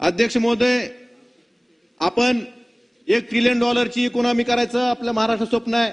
अध्यक्ष महोदय आपण एक ट्रिलियन डॉलरची इकॉनॉमी करायचं आपलं महाराष्ट्र स्वप्न आहे.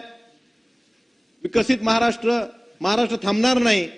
विकसित महाराष्ट्र महाराष्ट्र थांबणार नाही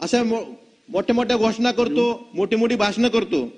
अशा मो- मोठ्या मोठ्या घोषणा करतो मोठी मोठी भाषणं करतो.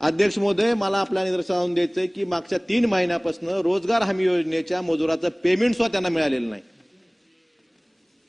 अध्यक्ष महोदय मला आपल्या निदर्शनावून आणून द्यायचंय की मागच्या तीन महिन्यापासून रोजगार हमी योजनेच्या मजुराचं पेमेंट सुद्धा त्यांना मिळालेलं नाही.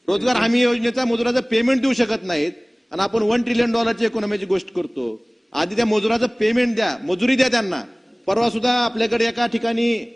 रोजगार हमी योजनेचा मजुराचं पेमेंट देऊ शकत नाहीत. आणि आपण वन ट्रिलियन डॉलरची इकॉनॉमीची गोष्ट करतो. आधी त्या मजुराचं पेमेंट द्या. मजुरी द्या त्यांना. परवा सुद्धा आपल्याकडे एका ठिकाणी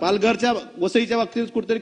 पालघरच्या वसईच्या बाबतीत कुठेतरी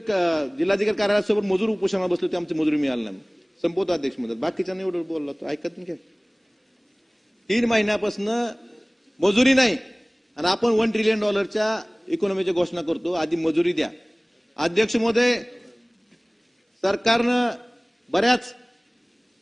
जिल्हाधिकारी कार्यालयासोबत मजूर उपोषणाला बसले होते आमची मजुरी मिळाली नाही संपवतो अध्यक्ष मदत बाकीच्या एवढं बोलला तो ऐकत नाही काय? तीन महिन्यापासून मजुरी नाही. आणि आपण वन ट्रिलियन डॉलरच्या इकॉनॉमीची घोषणा करतो. आधी मजुरी द्या. अध्यक्ष महोदय सरकारनं बऱ्याच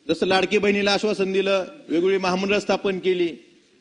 जसं लाडकी बहिणीला आश्वासन दिलं वेगवेगळी महामंडळ स्थापन केली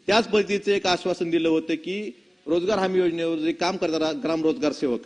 त्याच पद्धतीचं एक आश्वासन दिलं होतं की रोजगार हमी योजनेवर जे काम करतात ग्राम रोजगार सेवक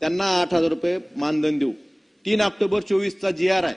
त्यांना आठ हजार रुपये मानधन देऊ. तीन ऑक्टोबर चोवीसचा जी आर आहे.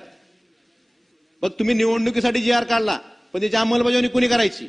मग तुम्ही निवडणुकीसाठी जी आर काढला पण त्याची अंमलबजावणी कोणी करायची?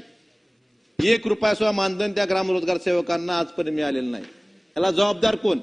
एक रुपया सुद्धा मानधन त्या ग्राम रोजगार सेवकांना आजपर्यंत मिळालेलं नाही. याला जबाबदार कोण?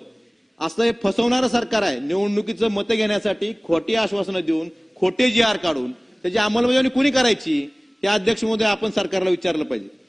असं हे फसवणारं सरकार आहे. निवडणुकीचं मतं घेण्यासाठी खोटी आश्वासनं देऊन खोटे जी आर काढून त्याची अंमलबजावणी कोणी करायची? हे अध्यक्ष महोदय आपण सरकारला विचारलं पाहिजे.